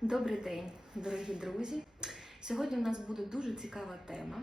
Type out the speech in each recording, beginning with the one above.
Добрий день, дорогі друзі. Сьогодні у нас буде дуже цікава тема,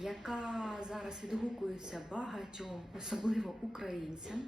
яка зараз відгукується багатьом, особливо українцям.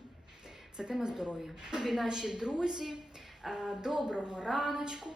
Це тема здоров'я. Любі наші друзі, е, доброго раночку.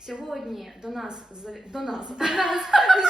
Сьогодні до нас зави- до нас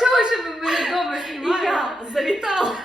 Чого ж ви мене вдома знімаєте? я завітала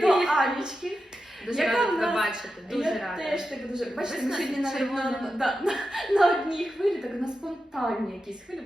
до Анічки. Дуже Яка рада в тебе нас- бачити, дуже я рада. теж так дуже. Бачите, ми Весна сьогодні навіть на, да, на, на одній хвилі, так на спонтанній якійсь хвилі.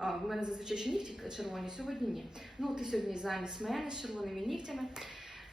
А, в мене зазвичай ще нігті червоні, сьогодні ні. Ну, ти сьогодні замість мене з червоними нігтями.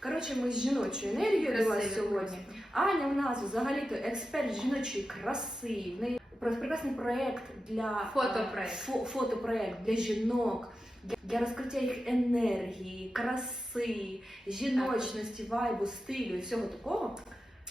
Коротше, ми з жіночою енергією вас Красиві сьогодні. просто. Аня у нас взагалі-то експерт жіночої краси. В неї про- прекрасний проєкт для Фотопроект. фо- фотопроект для жінок. Для, розкриття їх енергії, краси, жіночності, вайбу, стилю і всього такого.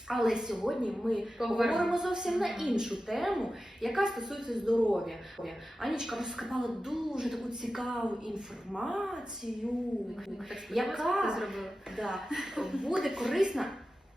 Але сьогодні ми Поговоримо. поговоримо зовсім на іншу тему, яка стосується здоров'я. Анічка розкопала дуже таку цікаву інформацію, Яка? да, буде корисна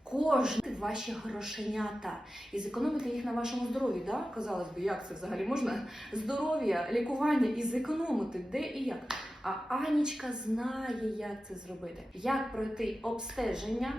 кожній ваші грошенята і зекономити їх на вашому здоров'ї. Да? Казалось би, як це взагалі можна здоров'я, лікування і зекономити де і як. А Анічка знає, як це зробити, як пройти обстеження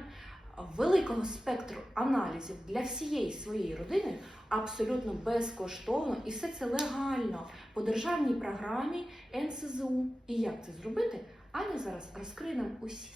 великого спектру аналізів для всієї своєї родини абсолютно безкоштовно, і все це легально по державній програмі НСЗУ. І як це зробити? Аня зараз розкриє нам усі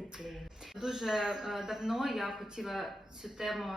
секретики. Дуже е, давно я хотіла цю тему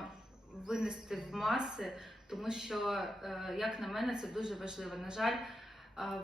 винести в маси, тому що, е, як на мене, це дуже важливо. На жаль, е,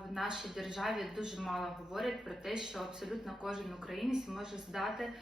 в нашій державі дуже мало говорять про те, що абсолютно кожен українець може здати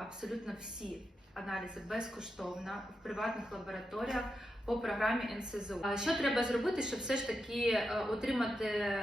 абсолютно всі аналізи безкоштовно в приватних лабораторіях по програмі НСЗУ. А Що треба зробити, щоб все ж таки отримати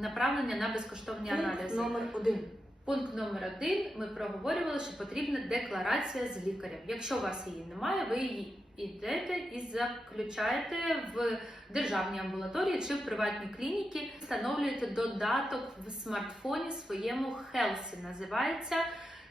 направлення на безкоштовні аналізи? номер один. Пункт номер один. Ми проговорювали, що потрібна декларація з лікарем. Якщо у вас її немає, ви її йдете і заключаєте в державній амбулаторії чи в приватній клініці. Встановлюєте додаток в смартфоні своєму Healthy називається.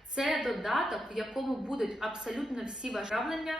Це додаток, в якому будуть абсолютно всі ваші е,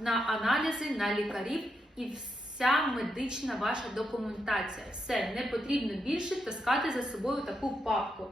на аналізи, на лікарів і вся медична ваша документація. Все не потрібно більше таскати за собою таку папку.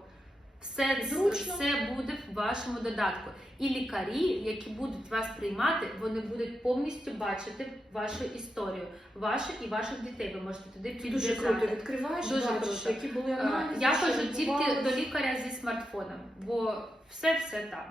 Все Зручно. все буде в вашому додатку. І лікарі, які будуть вас приймати, вони будуть повністю бачити вашу історію, вашу і ваших дітей. Ви можете туди Дуже круто відкриваєш, Дуже бачиш, круто. які були Е, аналізи. Я ходжу тільки до лікаря зі смартфоном, бо все все там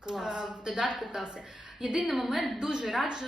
Клас. е, в додатку Келсі. Єдиний момент дуже раджу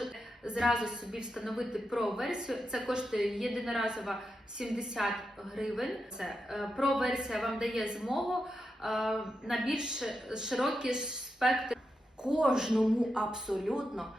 зразу собі встановити про версію. Це коштує єдиноразово 70 гривень. Це е, про версія вам дає змогу е, на більш широкий спектр. Кожному абсолютно.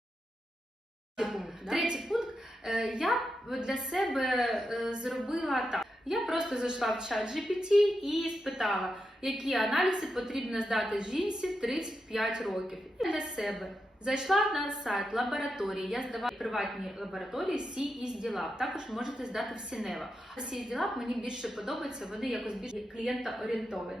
Третій пункт е, я для себе зробила так. Я просто зайшла в чат GPT і спитала, які аналізи потрібно здати жінці 35 років. І для себе зайшла на сайт лабораторії. Я здавала в приватній лабораторії CISD Lab. Також можете здати в Сінева. CISD Lab мені більше подобається, вони якось більш клієнта орієнтовані.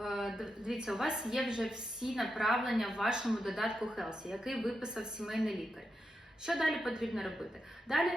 Е, Дивіться, у вас є вже всі направлення в вашому додатку Healthy, який виписав сімейний лікар. Що далі потрібно робити? Далі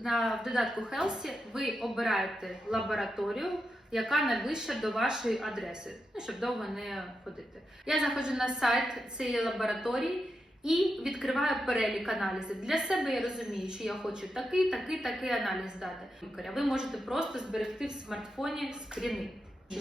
на в додатку Healthy ви обираєте лабораторію, яка найближча до вашої адреси, ну, щоб довго не ходити. Я заходжу на сайт цієї лабораторії і відкриваю перелік аналізів. Для себе я розумію, що я хочу такий, такий, такий аналіз здати. Лікаря. Ви можете просто зберегти в смартфоні скріни. Мгм.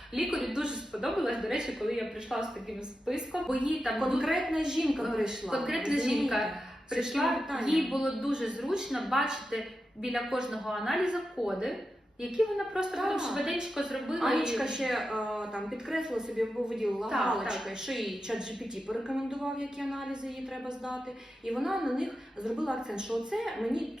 Лікарю дуже сподобалось, до речі, коли я прийшла з таким списком, бо їй там Конкретна жінка прийшла. конкретна жінка прийшла, їй було дуже зручно бачити біля кожного аналізу коди, які вона просто Так. потім швиденько зробила. Анічка і... ще е, там підкреслила собі, або виділила Так, галочкою, що їй чат GPT порекомендував, які аналізи їй треба здати. І вона на них зробила акцент, що це мені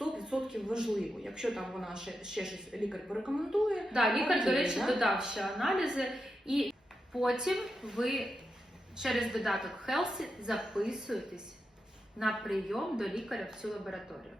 100% важливо. Якщо там вона ще, ще щось лікар порекомендує, Да, лікар, до речі, да? додав ще аналізи, і потім ви через додаток Healthy записуєтесь на прийом до лікаря в цю лабораторію.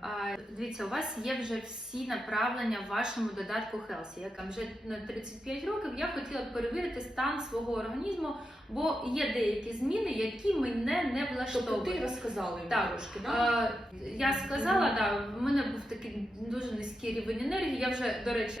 А, Дивіться, у вас є вже всі направлення в вашому додатку Healthy. Я там вже на 35 років я хотіла б перевірити стан свого організму, бо є деякі зміни, які мене не Тобто влаштовують. ти розказала їм Так, трошки, да? А, я сказала, да, в мене був такий дуже низький рівень енергії. Я вже, до речі,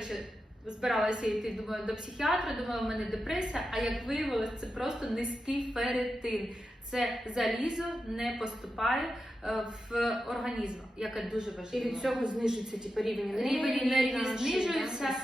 збиралася йти думаю, до психіатра, думала, в мене депресія, а як виявилось, це просто низький ферритин. Це залізо не поступає е, в організм, яке дуже І від цього знижується типу, рівень енергії. Рівень енергії знижується.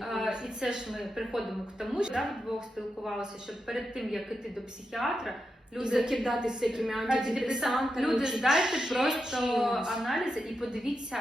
А, і це ж ми приходимо к тому, що да, вдвох спілкувалися, що перед тим як іти до психіатра, люди закидати всякими антидепресантами. Люди ще просто чимось. аналізи і подивіться,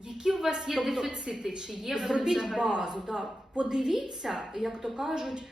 які у вас є Тобто, дефіцити, чи є Зробіть взагалі. базу, да. подивіться, як то кажуть,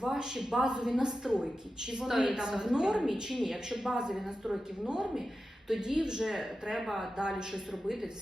ваші базові настройки, чи вони там в нормі, чи ні. Якщо базові настройки в нормі, тоді вже треба далі щось робити.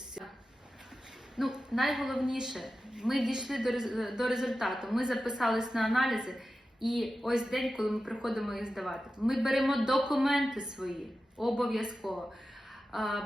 Ну, найголовніше, ми дійшли до, до результату. Ми записались на аналізи, і ось день, коли ми приходимо їх здавати. Ми беремо документи свої обов'язково.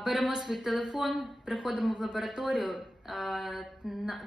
Беремо свій телефон, приходимо в лабораторію,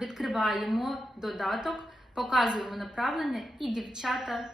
відкриваємо додаток, показуємо направлення, і дівчата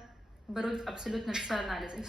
беруть абсолютно всі аналізи.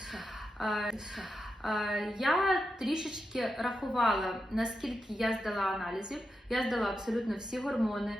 Я трішечки рахувала, наскільки я здала аналізів. Я здала абсолютно всі гормони,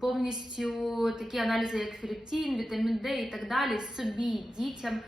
повністю такі аналізи, як ферритин, вітамін Д і так далі, собі, дітям.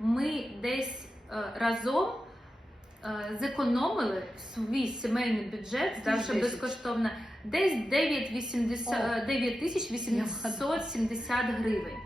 Ми десь е, разом е, зекономили свій сімейний бюджет, здавши 10. безкоштовно, десь 9,80 е, 9870 гривень.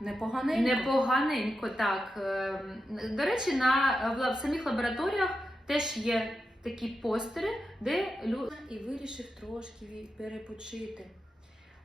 Непоганенько. Непоганенько, так. Ем, До речі, на в в самих лабораторіях теж є такі постери, де люди. і вирішив трошки перепочити.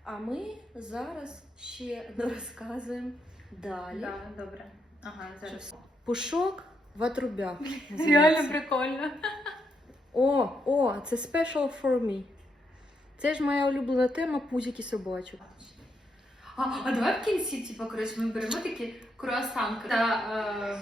А ми зараз ще розказуємо далі. Да, добре. Ага, зараз. Пушок в отрубях. Реально прикольно. О, о, це special for me. Це ж моя улюблена тема пузики собачок. А, а давай в кінці, типу, коротше, ми беремо такі круасанки та е,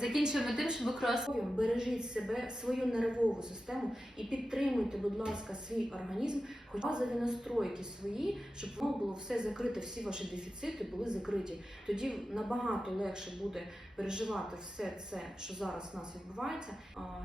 закінчуємо тим, щоб круасан. Бережіть себе, свою нервову систему і підтримуйте, будь ласка, свій організм, хоч базові настройки свої, щоб воно було все закрите, всі ваші дефіцити були закриті. Тоді набагато легше буде переживати все це, що зараз в нас відбувається.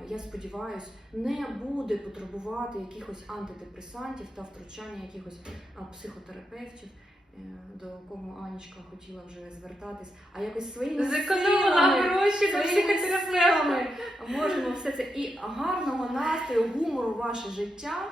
Я сподіваюся, не буде потребувати якихось антидепресантів та втручання якихось психотерапевтів. Е, До кого Анічка хотіла вже звертатись, а якось своїми Зекономила гроші своїми силами можемо все це і гарного настрою, гумору в ваше життя.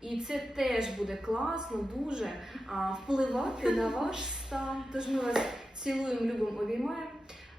І це теж буде класно, дуже а, впливати на ваш стан. Тож ми вас цілуємо, любимо, обіймаємо.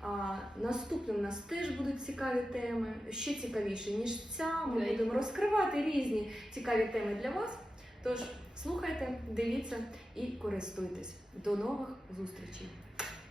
А, наступним у нас теж будуть цікаві теми, ще цікавіші, ніж ця. Ми будемо розкривати різні цікаві теми для вас. Тож слухайте, дивіться і користуйтесь. До нових зустрічей.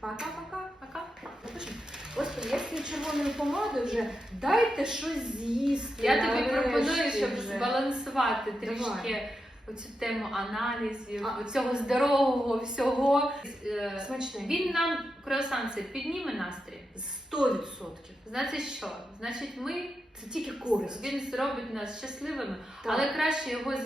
Пока-пока. Пока. Напишемо. Господи, я з цією червоною помадою вже дайте щось з'їсти. Я тобі нарешті пропоную, щоб вже. збалансувати Давай. трішки оцю тему аналізів, А. цього здорового всього. Е, Смачний. Він нам круасан це підніме настрій. 100%. Значить що? Значить, ми Це тільки користь. він зробить нас щасливими, Так. але краще його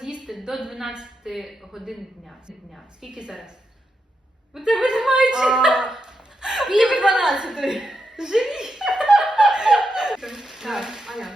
з'їсти до 12 годин дня. дня. Скільки зараз? У тебе немає А, Пів дванадцятої. Живі. Так, Аня.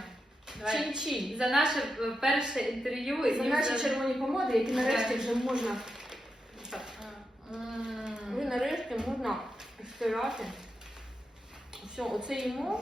Чин-чин. за наше е, перше інтерв'ю За наші червоні помади, які нарешті вже можна. Нарешті можна стирати. Все, оце йому,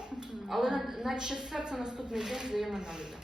але на- наче це наступний день аналізи.